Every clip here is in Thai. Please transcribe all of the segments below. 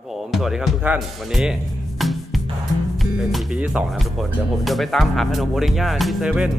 ครับผม สวัสดีครับทุกท่าน วันนี้ เป็น EP ที่2นะครับทุกคน เดี๋ยวผมจะไปตามหาขนมโอเด้งย่าที่เซเว่น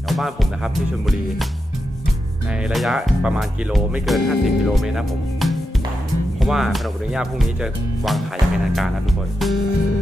แถวบ้านผมนะครับที่ชลบุรี ในระยะประมาณกิโลไม่เกิน 50 กิโลเมตรนะผม เพราะว่าขนมโอเด้งย่าพรุ่งนี้จะวางขายอย่างเป็นทางการนะทุกคน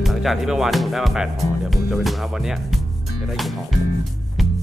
หลังจากที่เมื่อวานที่ผมได้มา8ห่อเดี๋ยวผมจะไปดูครับวันนี้จะได้กี่ห่อ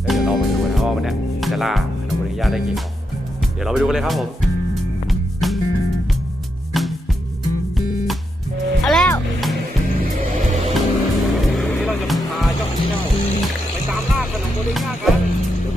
แล้วเดี๋ยวเราไปดูนะว่าวันนี้จะล่าขนมโอเด้งย่าได้กี่ห่อเดี๋ยวเราไปดูกันเลยครับผม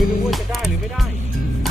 ไปดูว่าจะได้หรือไม่ได้ได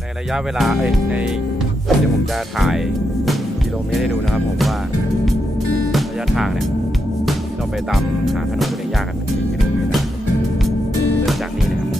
ในระยะเวลาเอ้ยในเดี๋ยวผมจะถ่ายกิโลเมตรให้ดูนะครับผมว่าระยะทางเนี่ยเราไปตามหาขนมโมเดลย่ากันกี่กิโลเมตรนะเริ่มจากนี่นะครับ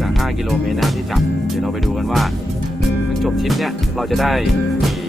จาก 5 กิโลเมตรนะที่จับ เดี๋ยวเราไปดูกันว่าจบทริปเนี่ยเราจะได้กี่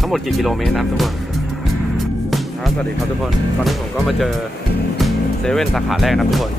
ทั้งหมดกี่กิโลเมตรนะทุกคน ครับสวัสดีครับทุกคนตอนนี้ผมก็มาเจอเซเว่นสาขาแรกนะทุกคน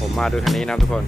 ผมมาดูคันนี้นะทุกคน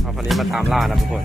เอาคันนี้มาตามล่านะทุกคน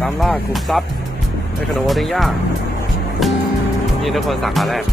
ตามล่าขุมทรัพย์ไอ้ขนมโอเด้งย่างนี่ทุกคนสาขาแรก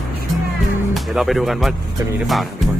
เดี๋ยวเราไปดูกันว่าจะมีหรือเปล่านะทุกคน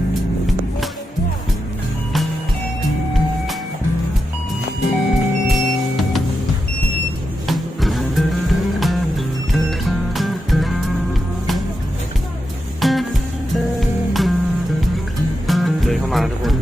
มาแล้วทุกคน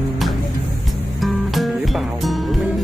หรือเปล่าไม่มี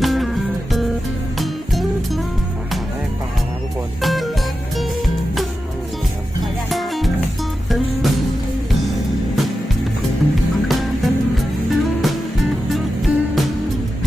สาขาแรกปลานะทุกคนไม่มีครับ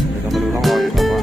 เดี๋ยวเรามาดูน้องออยกันว่า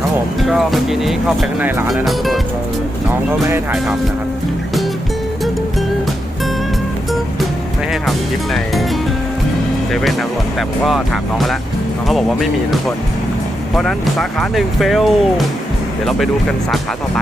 ครับผมก็เมื่อกี้นี้เข้าไปข้างในร้านแล้วนะทุกคนน้องเขาไม่ให้ถ่ายทำนะครับ เซเว่นนะทุกคนแต่ผมก็ถามน้องเขาแล้วน้องเขาบอกว่าไม่มีทุกคน เพราะฉะนั้นสาขาหนึ่งเฟล เดี๋ยวเราไปดูกันสาขาต่อไป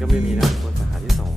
ก็ไม่มีนะทุกคนสาขาที่สอง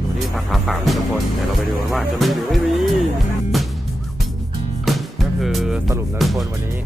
อยู่ที่สาขาสามทุกคนเดี๋ยวเราไปดูกันว่าจะมีหรือไม่มี ก็คือสรุปนะทุกคนวันนี้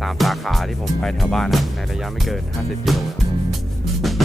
สามสาขาที่ผมไปแถวบ้านนะครับในระยะไม่เกิน 50กิโลครับ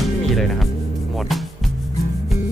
ไม่มีเลยนะครับ หมด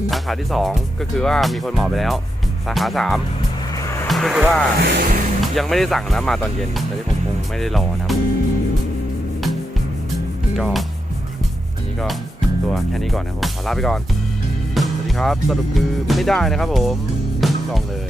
สาขาที่สองก็คือว่ามีคนเหมาไปแล้ว สาขาสามก็คือว่ายังไม่ได้สั่งนะมาตอนเย็น แต่ที่ผมคงไม่ได้รอนะครับ ก็อันนี้ก็ ตัวแค่นี้ก่อนนะครับผม ขอลาไปก่อน สวัสดีครับ สรุปคือไม่ได้นะครับผมลองเลย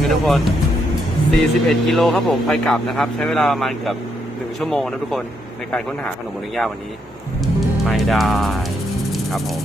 นี่ทุกคน 41 กิโลครับผมไปกลับนะครับ ใช้เวลาประมาณเกือบ1ชั่วโมงนะทุกคนในการค้นหาขนมโมนิย่าวันนี้ ไม่ได้ครับผม